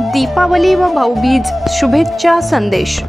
दीपावली व भाऊबीज शुभेच्छा संदेश.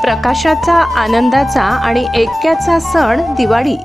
प्रकाशाचा आनंदाचा आणि ऐक्याचा सण दिवाळी.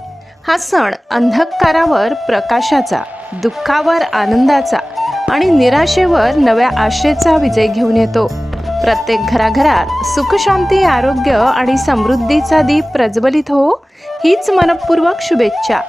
हा सण अंधकारावर प्रकाशाचा दुःखावर आनंदाचा आणि निराशेवर नव्या आशेचा विजय घेऊन येतो. प्रत्येक घराघरात सुखशांती आरोग्य आणि समृद्धीचा दीप प्रज्वलित हो हीच मनपूर्वक शुभेच्छा.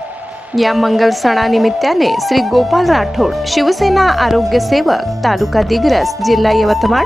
या मंगल सणानिमित्ताने श्री गोपाल राठोड शिवसेना आरोग्य सेवक तालुका दिग्रस जिल्हा यवतमाळ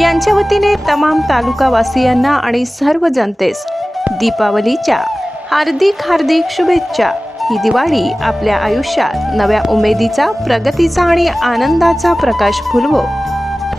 यांच्या वतीने तमाम तालुकावासियांना आणि सर्व जनतेस दीपावलीच्या हार्दिक हार्दिक शुभेच्छा. ही दिवाळी आपल्या आयुष्यात नव्या उमेदीचा प्रगतीचा आणि आनंदाचा प्रकाश फुलवो.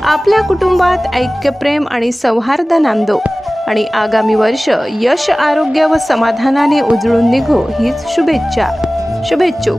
आपल्या कुटुंबात ऐक्यप्रेम आणि सौहार्द नांदो आणि आगामी वर्ष यश आरोग्य व समाधानाने उजळून निघो हीच शुभेच्छा. शुभेच्छू.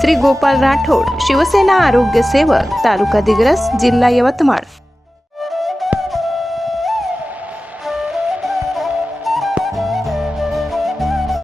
श्री गोपाल राठोड शिवसेना आरोग्य सेवक तालुका दिग्रस जिल्हा यवतमाळ.